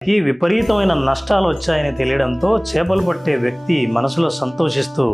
ఈ విపరీతమైన నష్టాలు వచ్చాయని తెలియడంతో చేపలు పట్టే వ్యక్తి మనసులో సంతోషిస్తూ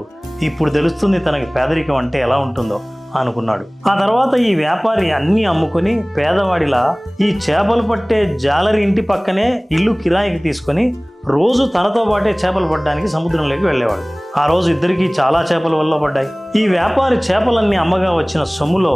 ఇప్పుడు తెలుస్తుంది తనకి పేదరికం అంటే ఎలా ఉంటుందో అనుకున్నాడు. ఆ తర్వాత ఈ వ్యాపారి అన్నీ అమ్ముకుని పేదవాడిలా ఈ చేపలు పట్టే జాలరి ఇంటి పక్కనే ఇల్లు కిరాయికి తీసుకొని రోజు తనతో పాటే చేపలు పట్టడానికి సముద్రంలోకి వెళ్ళేవాడు. ఆ రోజు ఇద్దరికీ చాలా చేపలు వల్ల పడ్డాయి. ఈ వ్యాపారి చేపలన్నీ అమ్మగా వచ్చిన సొమ్ములో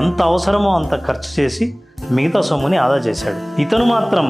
ఎంత అవసరమో అంత ఖర్చు చేసి మిగతా సొమ్ముని ఆదా చేశాడు. ఇతను మాత్రం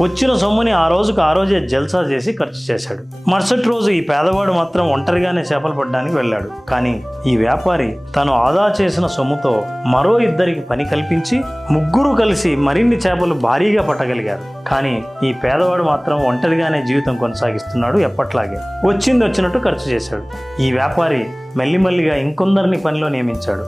వచ్చిన సొమ్ముని ఆ రోజుకు ఆ రోజే జల్సా చేసి ఖర్చు చేశాడు. మరుసటి రోజు ఈ పేదవాడు మాత్రం ఒంటరిగానే చేపలు పడ్డానికి వెళ్ళాడు. కానీ ఈ వ్యాపారి తను ఆదా చేసిన సొమ్ముతో మరో ఇద్దరికి పని కల్పించి ముగ్గురు కలిసి మరిన్ని చేపలు భారీగా పట్టగలిగారు. కానీ ఈ పేదవాడు మాత్రం ఒంటరిగానే జీవితం కొనసాగిస్తున్నాడు ఎప్పట్లాగే. వచ్చింది వచ్చినట్టు ఖర్చు చేశాడు. ఈ వ్యాపారి మెల్లిమెల్లిగా ఇంకొందరిని పనిలో నియమించాడు.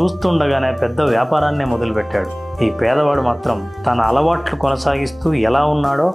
చూస్తుండగానే పెద్ద వ్యాపారాన్నే మొదలుపెట్టాడు. ఈ పేదవాడు మాత్రం తన అలవాట్లు కొనసాగిస్తూ ఎలా ఉన్నాడో